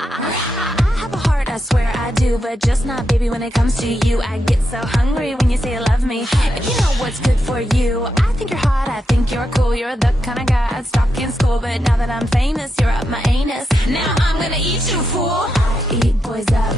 I have a heart, I swear I do, but just not, baby, when it comes to you. I get so hungry when you say you love me. And you know what's good for you. I think you're hot, I think you're cool. You're the kind of guy I'd stalk in school, but now that I'm famous, you're up my anus. Now I'm gonna eat you, fool. I eat boys up,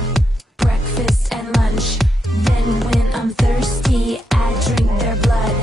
breakfast and lunch. Then when I'm thirsty, I drink their blood.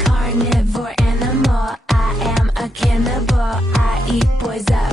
Carnivore animal, I am a cannibal. I eat boys up,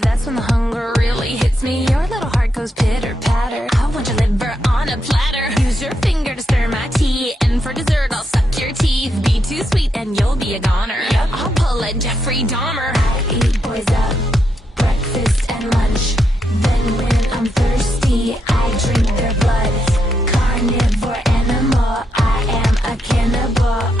that's when the hunger really hits me. Your little heart goes pitter patter. I want your liver on a platter. Use your finger to stir my tea, and for dessert I'll suck your teeth. Be too sweet and you'll be a goner. I'll pull a Jeffrey Dahmer.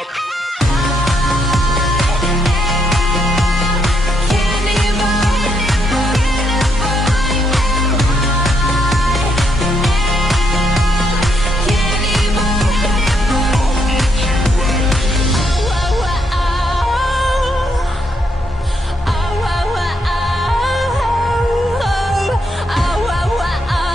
Up.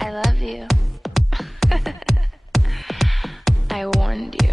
I love you. I warned you.